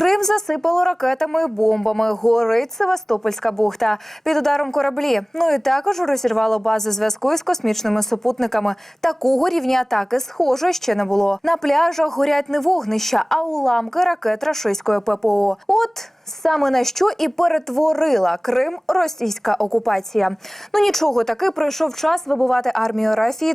Крим засипало ракетами і бомбами. Горить Севастопольська бухта. Під ударом кораблі. Ну і також розірвало базу зв'язку із космічними супутниками. Такого рівня атаки схоже ще не було. На пляжах горять не вогнища, а уламки ракет рашистської ППО. От саме на що і перетворила Крим російська окупація. Ну нічого, таки прийшов час вибивати армію РФ і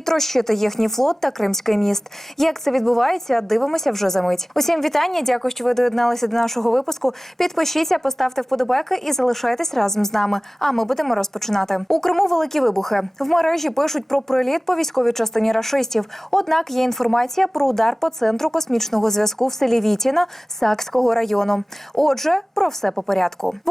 трощити їхній флот та Кримський міст. Як це відбувається, дивимося вже за мить. Усім вітання. Дякую, що ви доєдналися до нашого випуску. Підпишіться, поставте вподобайки і залишайтесь разом з нами. А ми будемо розпочинати. У Криму великі вибухи. В мережі пишуть про приліт по військовій частині рашистів. Однак є інформація про удар по центру космічного зв'язку в селі Вітіна Сакського району. Отже, про все по порядку. В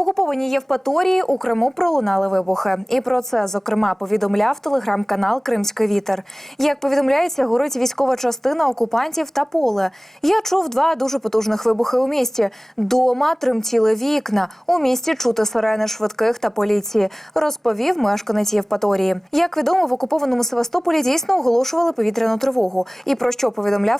окупованій Євпаторії у Криму пролунали вибухи. І про це зокрема повідомляв телеграм-канал Кримський вітер. Як повідомляється, горить військова частина окупантів та поле. Я чув два дуже потужних вибухи у місті. Дома тремтіли вікна. У місті чути сирени швидких та поліції. Розповів мешканець Євпаторії. Як відомо, в окупованому Севастополі дійсно оголошували повітряну тривогу. І про що повідомляв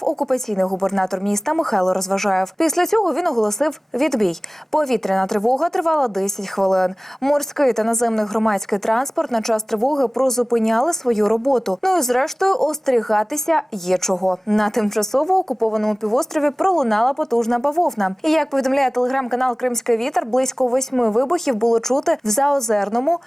окупаційний губернатор міста Михайло Розважаєв. Після цього він оголосив відбій. Повітряна тривога тривала 10 хвилин. Морський та наземний громадський транспорт на час тривоги прозупиняли свою роботу. Ну і зрештою остерігатися є чого. На тимчасово окупованому півострові пролунала потужна бавовна. І як повідомляє телеграм-канал Кримський вітер, близько восьми вибухів було чути в Заозерному,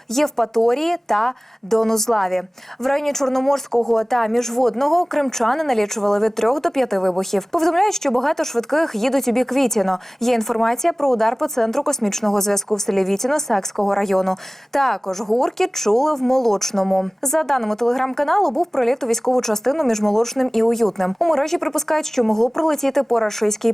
Євпаторії та Донузлаві. В районі Чорноморського та міжводного кримчани налічували від трьох до п'яти вибухів. Повідомляють, що багато швидких їдуть у бік Вітіно. Є інформація про удар по центру космічного зв'язку в селі Вітіно Сакського району. Також гурки чули в молочному. За даними телеграм-каналу, був проліт у військову частину між молочним і уютним. У мережі припускають, що могло пролетіти по рашистській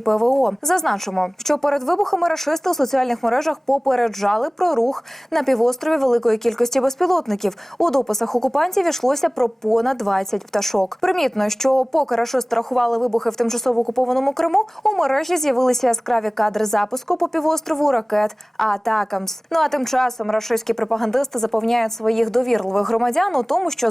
ПВО. Зазначимо, що перед вибухами рашисти у соціальних мережах попереджали про рух на півострові великої кількості безпілотників. У дописах окупантів йшлося про понад 20 пташок. Примітно, що поки рашисти рахували вибухи в тимчасово окупованому Криму, у мережі з'явилися яскраві кадри запуску по півострову ракет Атакамс. Ну а тим часом рашистські пропагандисти запевняють своїх довірливих громадян у тому, що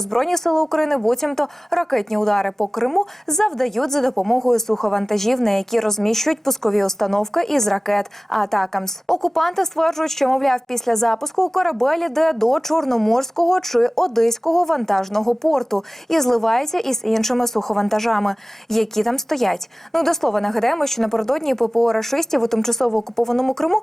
збройні сили України буцімто ракетні удари по Криму завдають за допомогою суховантажів, на які розміщують пускові установки із ракет Атакамс. Окупанти стверджують, що мовляв, після запуску корабель іде до Чорноморського чи Одеського вантажного порту і зливається із іншими суховантажами, які там стоять. Ну до слова нагадаємо, що напередодні ППО рашистів у тимчасово окупованому Криму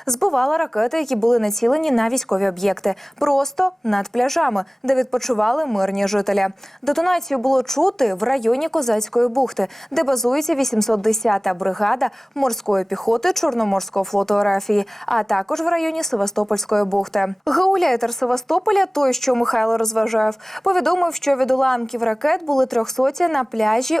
збивала ракети, які були націлені на військові об'єкти, просто над пляжами, де відпочивали мирні жителі. Детонацію було чути в районі Козацької бухти, де базується 810-та бригада морської піхоти Чорноморського флоту Арафії, а також в районі Севастопольської бухти. Гауляйтер Севастополя, той, що Михайло розважав, повідомив, що від уламків ракет були трьохсоті на пляжі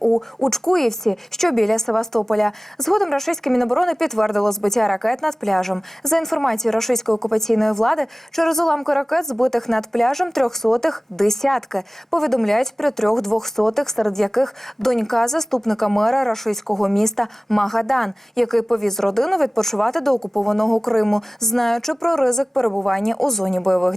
у Учкуївці, що біля Севастополя. Згодом рашистське міноборони підтвердило збиття ракет над пляжем. За інформацією рашистської окупаційної влади, через уламки ракет, збитих над пляжем трьохсотих десятки. Повідомляють про трьох двохсотих, серед яких донька заступника мера рашистського міста Магадан, який повіз родину відпочивати до окупованого Криму, знаючи про ризик перебування у зоні бойових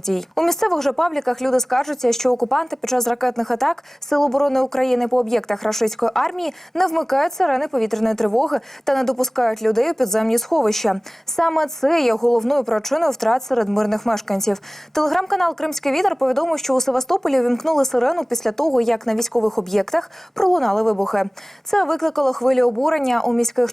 дій. У місцевих же пабліках люди скаржаться, що окупанти під час ракетних атак Сил оборони України по об'єктах рашистської армії не вмикають сирени повітряної тривоги та не допускають людей у підземні сховища. Саме це є головною причиною втрат серед мирних мешканців. Телеграм-канал Кримський вітер повідомив, що у Севастополі вімкнули сирену після того, як на військових об'єктах пролунали вибухи. Це викликало хвилі обурення у міських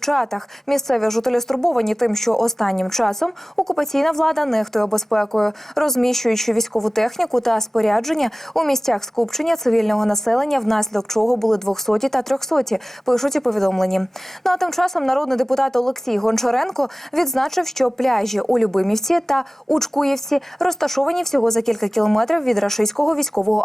чатах. Місцеві жителі стурбовані тим, що останнім часом окупаційна влада нехтує безпекою, розміщуючи військову техніку та спорядження у місцях скупчення цивільного населення, внаслідок чого були 200 та 300, пишуть у повідомленні. Ну а тим часом народний депутат Олексій Гончаренко відзначив, що пляжі у Любимівці та Учкуєвці розташовані всього за кілька кілометрів від рашиського військового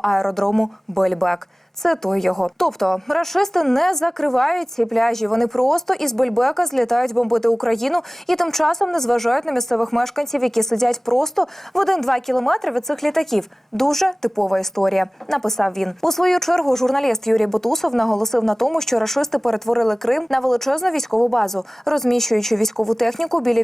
аеродрому Бельбек. Цитую його. Тобто рашисти не закривають ці пляжі. Вони просто із Бельбека злітають бомбити Україну і тим часом не зважають на місцевих мешканців, які сидять просто в один-два кілометри від цих літаків. Дуже типова історія. Написав він у свою чергу. Журналіст Юрій Бутусов наголосив на тому, що рашисти перетворили Крим на величезну військову базу, розміщуючи військову техніку біля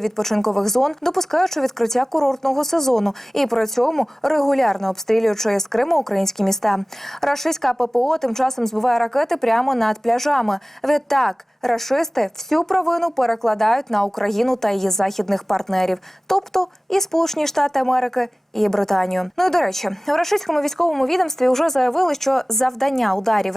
відпочинкових зон, допускаючи відкриття курортного сезону і при цьому регулярно обстрілюючи з Криму українські міста. Рашистська ППО тим часом збиває ракети прямо над пляжами. Відтак рашисти всю провину перекладають на Україну та її західних партнерів, тобто і Сполучені Штати Америки. І Британію. Ну і до речі, в рашистському військовому відомстві вже заявили, що завдання ударів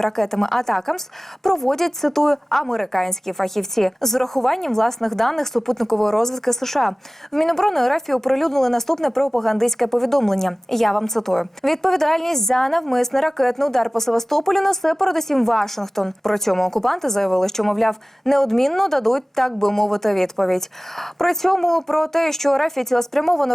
ракетами Атакамс проводять цитую американські фахівці з урахуванням власних даних супутникової розвідки США. В Міноборони РФ оприлюднили наступне пропагандистське повідомлення. Я вам цитую: відповідальність за навмисний ракетний удар по Севастополю несе передусім Вашингтон. При цьому окупанти заявили, що мовляв неодмінно дадуть так би мовити відповідь. При цьому про те, що РФ цілеспрямовано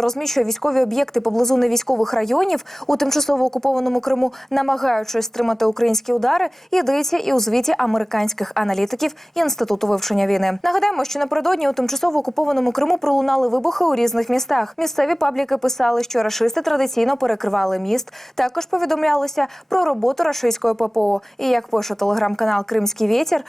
розміщує військові об'єкти поблизу невійськових районів у тимчасово окупованому Криму, намагаючись стримати українські удари, йдеться і у звіті американських аналітиків інституту вивчення війни. Нагадаємо, що напередодні у тимчасово окупованому Криму пролунали вибухи у різних містах. Місцеві пабліки писали, що рашисти традиційно перекривали міст. Також повідомлялося про роботу рашистської ППО. І як пише телеграм-канал Кримський вітер,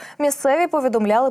місцеві повідомляли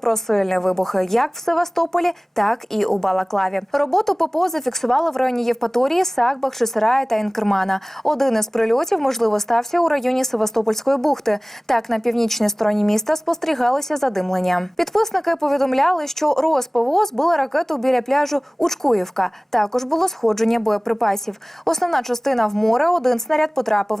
про сильні вибухи як в Севастополі, так і у Балаклаві. Роботу ППО зафіксували в районі Євпаторії, Сак, Бахчисарая та Інкермана. Один із прильотів можливо стався у районі Севастопольської бухти. Так на північній стороні міста спостерігалося задимлення. Підписники повідомляли, що РосПВО збила ракету біля пляжу Учкуївка. Також було сходження боєприпасів. Основна частина в море. Один снаряд потрапив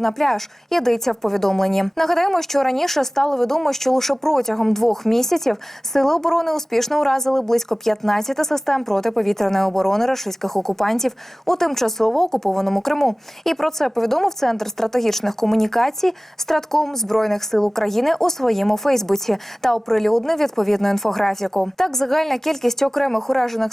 на пляж. Йдеться в повідомленні. Нагадаємо, що раніше стало відомо, що лише протягом двох місяців сили оборони успішно уразили близько 15 систем протиповітряної оборони рашистських окупантів у тимчасово окупованому Криму. І про це повідомив центр стратегічних комунікацій Стратком збройних сил України у своєму Фейсбуці та оприлюднив відповідну інфографіку. Так, загальна кількість окремих уражених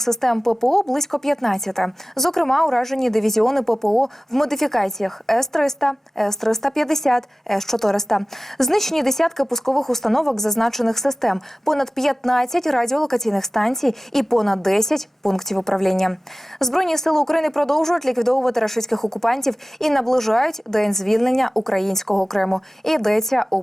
систем ППО близько 15. Зокрема, уражені дивізіони ППО в модифікаціях С-300, С-350, С-400. Знищені десятки пускових установок зазначених систем, понад 15 радіолокаційних станцій і понад 10 пунктів управління. Збройні сили України продовжують ліквідовувати рашистських окупантів і наближають день звільнення українського Криму. Йдеться у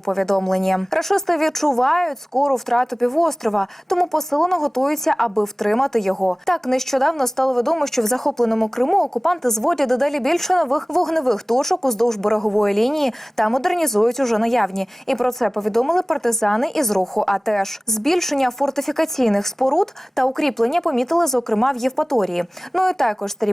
повідомленні. Рашисти відчувають скору втрату півострова, тому посилено готуються, аби втримати його. Так нещодавно стало відомо, що в захопленому Криму окупанти зводять дедалі більше нових вогневих точок уздовж берегової лінії та модернізують уже наявні. І про це повідомили партизани із руху. АТЕШ. Збільшення фортифікаційних споруд та укріплення помітили, зокрема в Євпаторії. Ну і також старі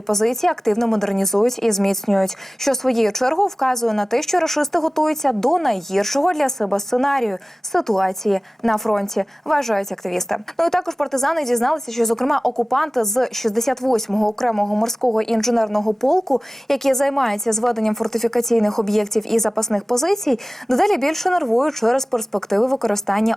позиції активно модернізують і зміцнюють, що своєю чергою вказує на те, що рашисти готуються до найгіршого для себе сценарію ситуації на фронті. Вважають активісти. Ну і також партизани дізналися, що зокрема окупанти з 68-го окремого морського інженерного полку, які займаються зведенням фортифікаційних об'єктів і запасних позицій, дедалі більше нервують через перспективи використання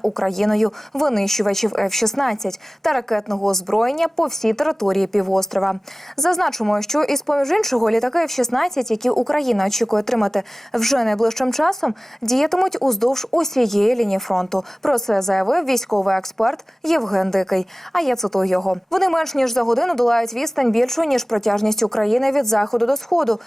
Україною винищувачів F-16 та ракетного озброєння по всій території півострова. Зазначимо, що із поміж іншого літаки F-16, які Україна очікує отримати вже найближчим часом, діятимуть уздовж усієї лінії фронту. Про це заявив військовий експерт Євген Дикий. А я цитую його: вони менш ніж за годину долають відстань більшу ніж протяжність України від заходу до сходу.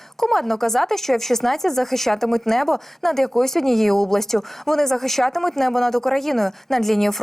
Командно казати, що F-16 захищатимуть небо над якоюсь однією областю. Вони захищатимуть небо над Україною над лінією фронту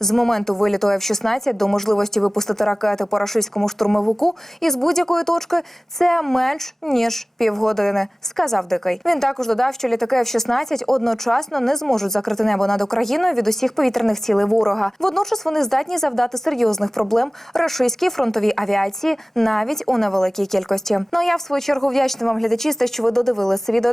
з моменту виліту F-16 до можливості випустити ракети по рашистському штурмовику із будь-якої точки. Це менш ніж півгодини, сказав Дикий. Він також додав, що літаки F-16 одночасно не зможуть закрити небо над Україною від усіх повітряних цілей ворога. Водночас вони здатні завдати серйозних проблем рашистській фронтовій авіації навіть у невеликій кількості. Ну а я в свою чергу вдячна вам глядачі, за що ви додивилися це відео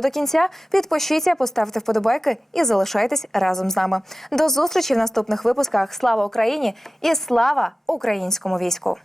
до кінця. Підпишіться, поставте вподобайки і залишайтесь разом з нами. До зустрічі в наступних випусках. Слава Україні і слава українському війську!